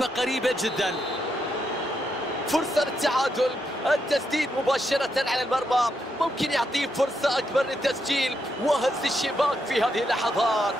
قريبة جدا. فرصة للتعادل. التسديد مباشرة على المرمى. ممكن يعطيه فرصة أكبر للتسجيل. وهز الشباك في هذه اللحظات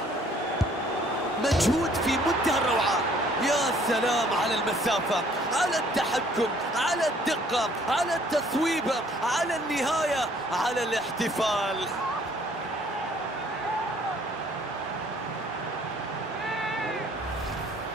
مجهود في منتهى الروعة. يا سلام على المسافة. على التحكم. على الدقة. على التصويبة على النهاية. على الاحتفال.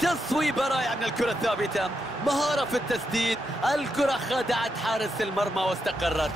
تصويبة رائعة من الكرة الثابتة. مهارة في التسديد. الكرة خدعت حارس المرمى واستقرت.